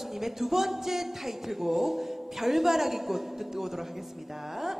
가수님의 두 번째 타이틀곡 별바라기 꽃 듣고 오도록 하겠습니다.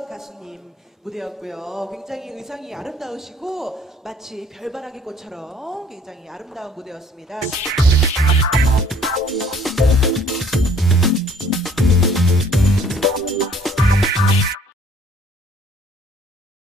김수현 가수님 무대였고요. 굉장히 의상이 아름다우시고 마치 별바라기 꽃처럼 굉장히 아름다운 무대였습니다.